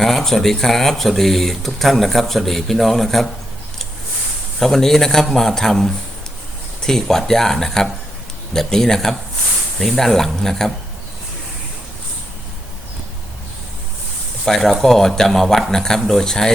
ครับ สวัสดีครับ สวัสดีทุกท่านนะครับ สวัสดีพี่น้องนะครับ ครับวันนี้นะครับมาทำที่กวาดหญ้านะครับ แบบนี้นะครับนี้ด้านหลังนะครับต่อไปเราก็จะมาวัดนะครับ โดยใช้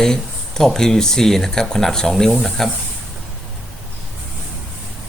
ท่อ PVC นะครับ ขนาด 2 นิ้วนะครับ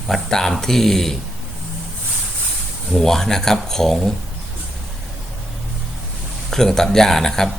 วัดตามที่หัวนะครับของเครื่องตัดหญ้านะครับ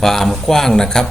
ความกว้างนะครับ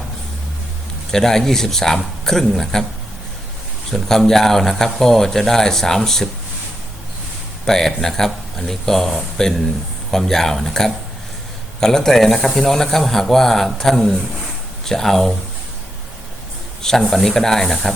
จะได้ 23 ครึ่งนะครับ ส่วนความยาวนะครับก็จะได้ 38 นะครับ อันนี้ก็เป็นความยาวนะครับก็แล้วแต่นะครับพี่น้องนะครับหากว่าท่านจะเอาสั้นกว่านี้ก็ได้นะครับ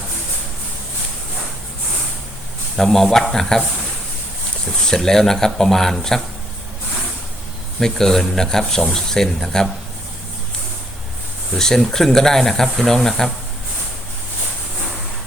เรามาวัดนะครับเสร็จแล้วนะครับประมาณสักไม่เกินนะครับ2เซนนะครับ รือเส้นครึ่งก็ได้นะครับพี่น้องนะครับ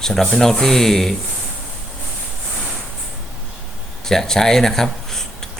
สำหรับพี่น้องที่ จะใช้นะครับ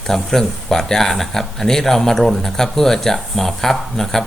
ทำเครื่องกวาดหญ้านะครับ อันนี้เรามารนนะครับเพื่อจะมาพับนะครับ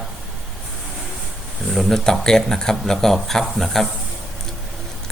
รนด้วยเตาแก๊สนะครับ แล้วก็พับนะครับ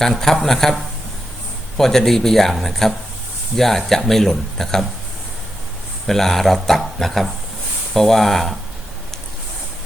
การพับนะครับ ก็จะดีไปอย่างนะครับหญ้าจะไม่หล่นนะครับ เวลาเราตัดนะครับ เพราะว่า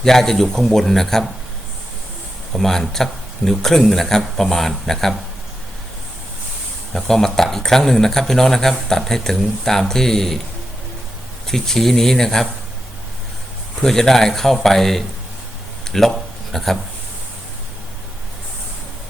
หญ้าจะอยู่ข้างบนนะครับ ประมาณสักนิ้วครึ่งนะครับประมาณนะครับ แล้วก็มาตัดอีกครั้งหนึ่งนะครับพี่น้องนะครับ ตัดให้ถึงตามที่ที่ชี้นี้นะครับ เพื่อจะได้เข้าไปล็อกนะครับ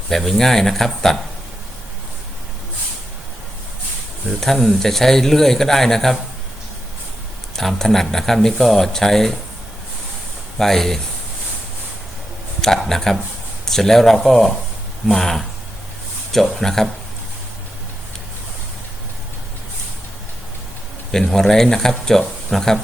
แบบง่ายนะครับ ตัด หรือท่านจะใช้เลื่อยก็ได้นะครับ ตามถนัดนะครับ นี่ก็ใช้ ไปตัดนะครับ เสร็จแล้วเราก็มาจบนะครับ เป็นหัวไรนะครับจบนะครับ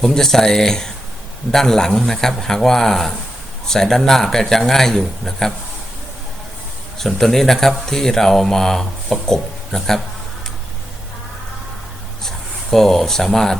ผมจะใส่ด้านหลังนะครับ หากว่าใส่ด้านหน้าก็จะง่ายอยู่นะครับ ส่วนตัวนี้นะครับที่เรามาประกบนะครับ ก็สามารถ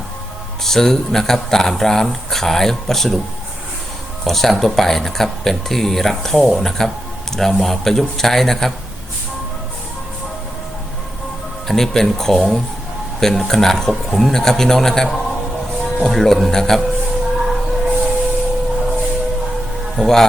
ซื้อนะครับ ตามร้านขายวัสดุก่อสร้างตัวไปนะครับ เป็นที่รักโท่อนะครับ เรามาประยุกต์ใช้นะครับ อันนี้เป็นของเป็นขนาด6ขุนนะครับพี่น้องนะครับโอ้หล่นนะครับ เพราะว่า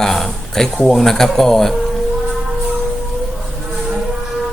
ไขควงนะครับก็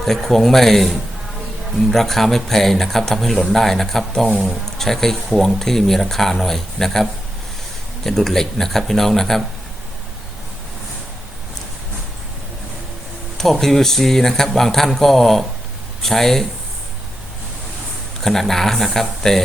ไขควงไม่ราคาไม่แพงนะครับทำให้หล่นได้นะครับ ต้อง ช้ไขควงที่มีราคาหน่อยนะครับ จะดุดเหล็กนะครับพี่น้องนะครับท่อ PVC นะครับบางท่านก็ใช้ขนาดหนานะครับ แต่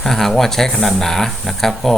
ถ้าหากว่าใช้ขนาดหนานะครับ ก็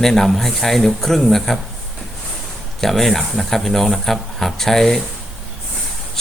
แนะนำให้ใช้นิ้วครึ่งนะครับ จะไม่หนักนะครับพี่น้องนะครับ หากใช้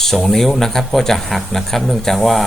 สองนิ้วนะครับ ก็จะหักนะครับ เนื่องจากว่า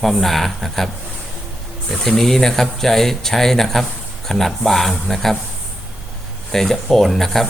ความหนานะครับ แต่ทีนี้นะครับจะใช้นะครับขนาดบางนะครับ แต่จะอ่อนนะครับ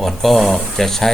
อ่อนก็จะใช้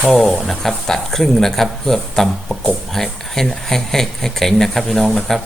ท่อนะครับ ตัดครึ่งนะครับ เพื่อตำประกบให้ให้ให้ให้ให้แข็งนะครับพี่น้องนะครับ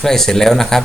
ใกล้เสร็จแล้วนะครับ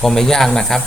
ก็ไม่ยากนะครับ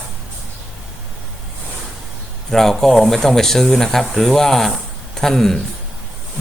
เราก็ไม่ต้องไปซื้อนะครับ หรือว่าท่าน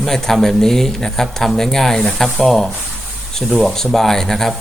ไม่ทำแบบนี้นะครับทำได้ง่ายนะครับ ก็สะดวกสบายนะครับ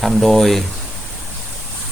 ทำโดย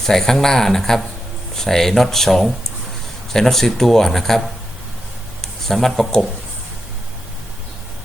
ใส่ข้างหน้านะครับ ใส่น็อตสองใส่น็อตสี่ตัวนะครับ สามารถประกบ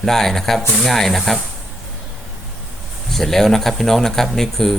ได้นะครับง่ายๆนะครับ เสร็จแล้วนะครับพี่น้องนะครับนี่คือ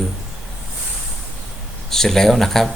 เสร็จแล้วนะครับ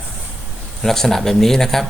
ลักษณะแบบนี้นะครับ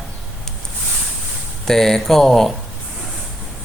แต่ก็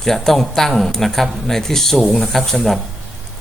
จะต้องตั้งนะครับในที่สูงนะครับสำหรับ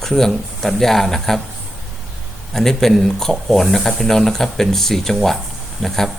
เครื่องตัดหญ้านะครับ อันนี้เป็นข้ออ่อนนะครับพี่น้องนะครับเป็น 4 จังหวะนะครับ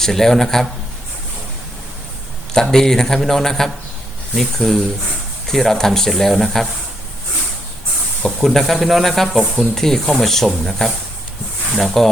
เสร็จแล้วนะครับ ตัดดีนะครับพี่น้องนะครับ นี่คือที่เราทำเสร็จแล้วนะครับ ขอบคุณนะครับพี่น้องนะครับ ขอบคุณที่เข้ามาชมนะครับ แล้วก็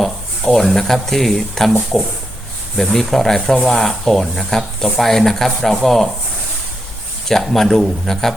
อ่อนนะครับที่ทำประกบ แบบนี้เพราะอะไรเพราะว่าอ่อนนะครับ ต่อไปนะครับเราก็จะมาดูนะครับ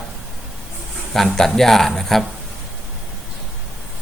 การตัดหญ้านะครับ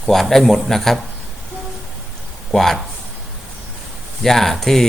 กวาดได้หมดนะครับ กวาดหญ้าที่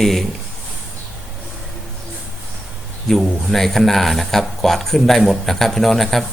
อยู่ในคณานะครับ กวาดขึ้นได้หมดนะครับพี่น้องนะครับ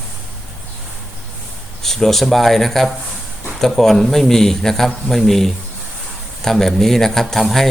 สะดวกสบายนะครับตะกอนไม่มีนะครับไม่มีทำแบบนี้นะครับทำให้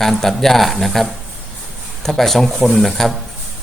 การตัดหญ้านะครับ ถ้าไปสองคนนะครับ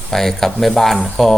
ไปกับแม่บ้านก็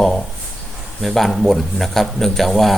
แม่บ้านบ่นนะครับ เนื่องจากว่า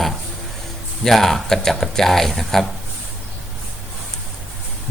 หญ้ากระจัดกระจายนะครับ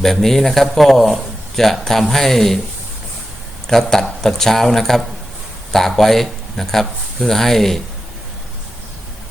แบบนี้นะครับก็จะทำให้เราตัดตัดเช้านะครับตากไว้นะครับ เพื่อให้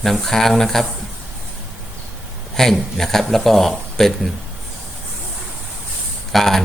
น้ำค้างนะครับ แห้งนะครับแล้วก็เป็นการ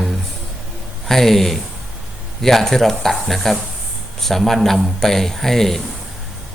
ให้หญ้าที่เราตัดนะครับ สามารถนำไปให้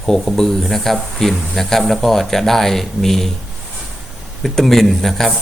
โคกระบือนะครับกินนะครับ แล้วก็จะได้มีวิตามินนะครับ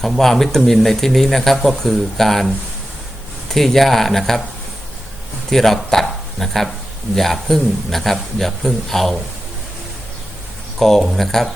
คำว่าวิตามินในที่นี้นะครับก็คือการที่หญ้านะครับ ที่เราตัดนะครับ อย่าพึ่งนะครับ อย่าพึ่งเอากองนะครับ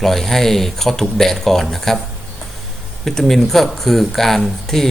ปล่อยให้เขาถูกแดดก่อนนะครับ วิตามินก็คือการที่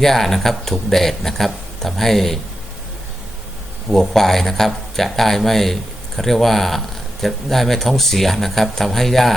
หญ้านะครับถูกแดดนะครับทำให้วัวควายนะครับ จะได้ไม่เขาเรียกว่าจะได้ไม่ท้องเสียนะครับทำให้หญ้า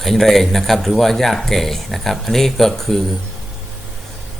แข็งแรงนะครับ หรือว่าหญ้าแก่นะครับ อันนี้ก็คือ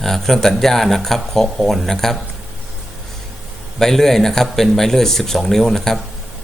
อเครื่องตัดหญ้านะครับคอออนนะครับใบเลื่อยนะครับ เป็นใบเลื่อย 12 นิ้วนะครับ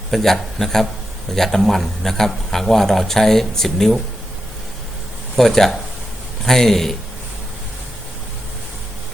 ประหยัดนะครับประหยัดน้ำมันนะครับ หากว่าเราใช้ 10 นิ้ว ก็จะให้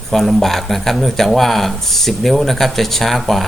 ความลำบากนะครับ เนื่องจากว่า 10 นิ้วนะครับจะช้ากว่า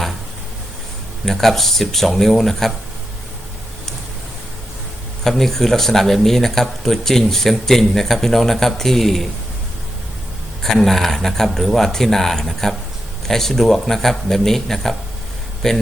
นะครับ 12 นิ้วนะครับ ครับนี่คือลักษณะแบบนี้นะครับ ตัวจริงเสียงจริงนะครับ พี่น้องนะครับที่คันนานะครับ หรือว่าที่นานะครับใช้สะดวกนะครับแบบนี้นะครับ เป็น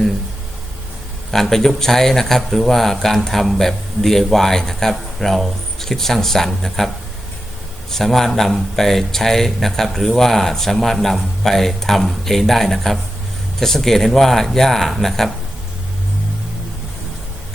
การประยุกต์ใช้นะครับ หรือว่าการทำแบบ DIY นะครับ เราคิดสร้างสรรค์นะครับ สามารถนำไปใช้นะครับ หรือว่าสามารถนำไปทำเองได้นะครับ จะสังเกตเห็นว่าหญ้านะครับ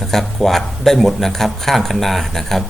นะครับกวาดได้หมดนะครับข้างคนานะครับ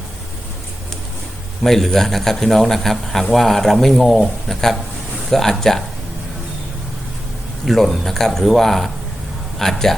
ไม่เหลือนะครับพี่น้องนะครับ หากว่าเราไม่งอนะครับ ก็อาจจะหล่นนะครับ หรือว่าอาจจะ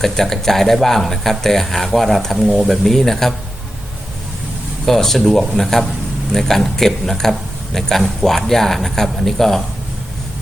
กระจกระจายได้บ้างนะครับ แต่หากว่าเราทำโงแบบนี้นะครับ ก็สะดวกนะครับ ในการเก็บนะครับ ในการกวาดหญ้านะครับ อันนี้ก็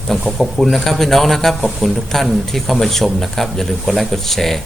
ต้องขอขอบคุณนะครับพี่น้องนะครับ ขอบคุณทุกท่านที่เข้ามาชมนะครับ อย่าลืมกดไลค์กดแชร์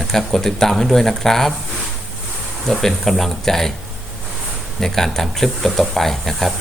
นะครับ กดติดตามให้ด้วยนะครับเพื่อเป็นกำลังใจในการทำคลิปต่อๆไปนะครับ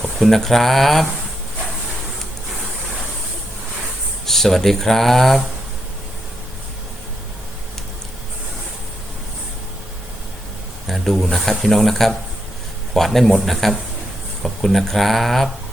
ขอบคุณนะครับ สวัสดีครับนะ ดูนะครับพี่น้องนะครับกวาดได้หมดนะครับ ขอบคุณนะครับ